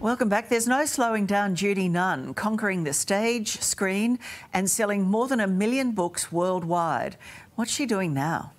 Welcome back. There's no slowing down Judy Nunn, conquering the stage, screen, and selling more than a million books worldwide. What's she doing now?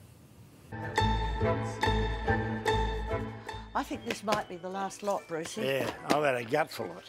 I think this might be the last lot, Brucey. Yeah, I've had a gutful of it.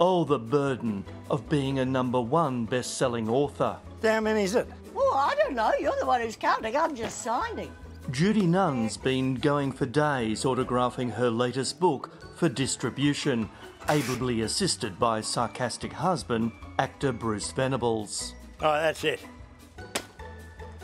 Oh, the burden of being a number one best selling author. How many is it? Oh, I don't know. You're the one who's counting. I'm just signing. Judy Nunn's been going for days autographing her latest book for distribution, ably assisted by sarcastic husband, actor Bruce Venables. Oh, that's it.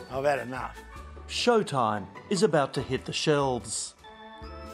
I've had enough. Showtime is about to hit the shelves.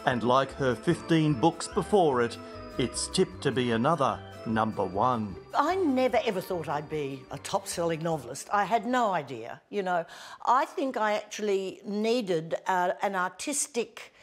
And like her 15 books before it, it's tipped to be another number one. I never ever thought I'd be a top selling novelist. I had no idea, you know. I think I actually needed uh, an artistic.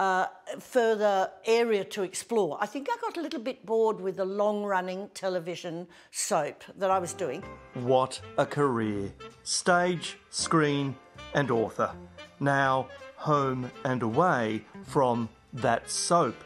Uh, further area to explore. I think I got a little bit bored with the long running television soap that I was doing. What a career! Stage, screen, and author. Now, home and away from that soap,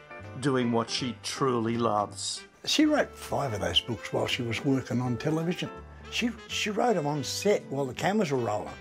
doing what she truly loves. She wrote five of those books while she was working on television. She, she wrote them on set while the cameras were rolling.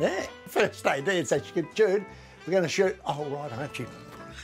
Yeah, first day did say she could, Jude, we're going to shoot. Oh, right, aren't you?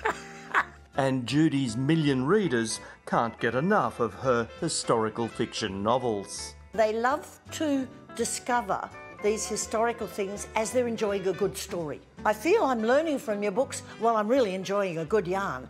And Judy's million readers can't get enough of her historical fiction novels. They love to discover these historical things as they're enjoying a good story. I feel I'm learning from your books while I'm really enjoying a good yarn.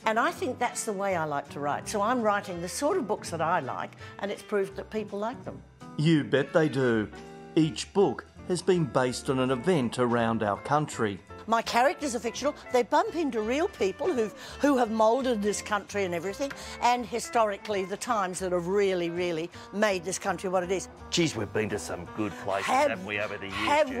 And I think that's the way I like to write. So I'm writing the sort of books that I like, and it's proved that people like them. You bet they do. Each book has been based on an event around our country. My characters are fictional. They bump into real people who've, who have moulded this country and everything, and historically the times that have really, really made this country what it is. Geez, we've been to some good places, Have- haven't we, over the years? Have Jude?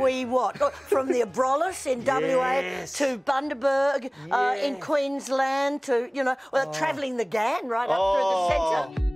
we what? From the Abrolhos in WA to Bundaberg uh, in Queensland to, you know, well, travelling the Ghan right up Oh. through the centre.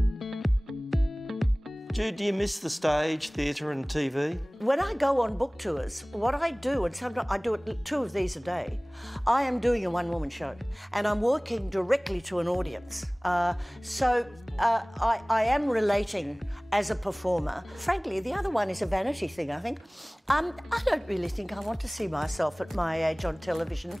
Jude, do you miss the stage, theatre, and TV? When I go on book tours, what I do, and sometimes I do it two of these a day, I am doing a one woman show and I'm working directly to an audience. Uh, so uh, I, I am relating as a performer. Frankly, the other one is a vanity thing, I think. Um, I don't really think I want to see myself at my age on television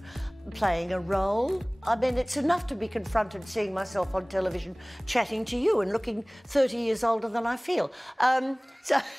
playing a role. I mean, it's enough to be confronted seeing myself on television chatting to you and looking 30 years older than I feel. Um, so.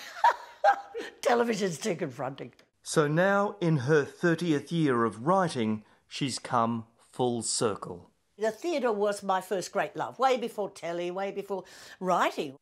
Television's too confronting. So now, in her 30th year of writing, she's come full circle. The theatre was my first great love, way before telly, way before writing.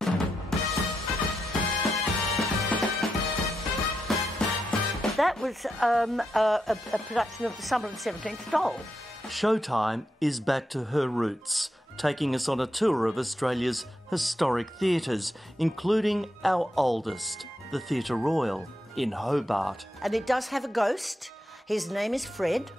That was um, a, a, a production of The Summer of the 17th Doll. Showtime is back to her roots, taking us on a tour of Australia's historic theatres, including our oldest, the Theatre Royal in Hobart. And it does have a ghost. His name is Fred.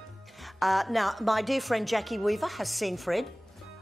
Uh, now, my dear friend Jacki Weaver has seen Fred.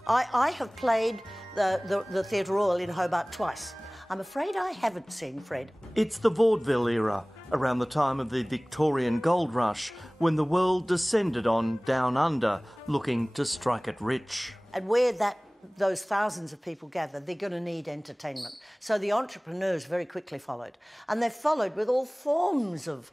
I, I have played the, the, the Theatre Royal in Hobart twice. I'm afraid I haven't seen Fred. It's the vaudeville era, around the time of the Victorian gold rush, when the world descended on Down Under, looking to strike it rich. And where that those thousands of people gather, they're going to need entertainment. So the entrepreneurs very quickly followed. And they followed with all forms of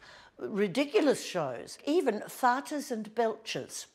ridiculous shows, even farters and belchers.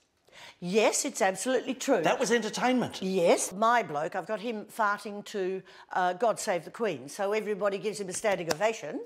Yes, it's absolutely true. That was entertainment. Yes, my bloke, I've got him farting to uh, God Save the Queen, so everybody gives him a standing ovation.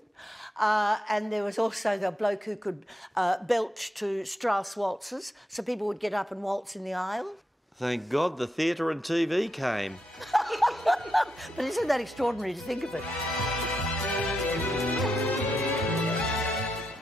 Uh, and there was also the bloke who could uh, belch to Strauss waltzes, so people would get up and waltz in the aisle. Thank God the theatre and TV came. But isn't that extraordinary to think of it?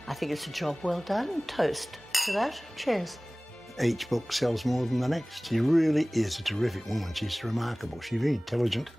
I think it's a job well done. Toast to that. Cheers. Each book sells more than the next. She really is a terrific woman. She's remarkable. She's very intelligent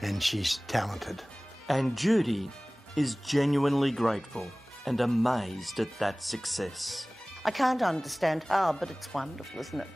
and she's talented. And Judy is genuinely grateful and amazed at that success. I can't understand how, but it's wonderful, isn't it?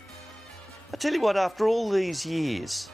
I tell you what, after all these years,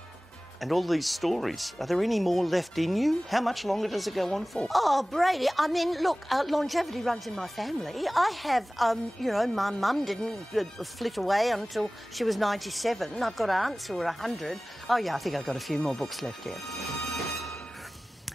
And all these stories, are there any more left in you? How much longer does it go on for? Oh, Brady, I mean, look, uh, longevity runs in my family. I have, um, you know, my mum didn't uh, flit away until she was 97. I've got aunts who are 100. Oh, yeah, I think I've got a few more books left yet.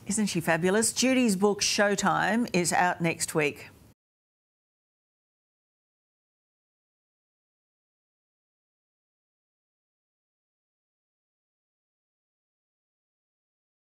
Isn't she fabulous? Judy's book Showtime is out next week.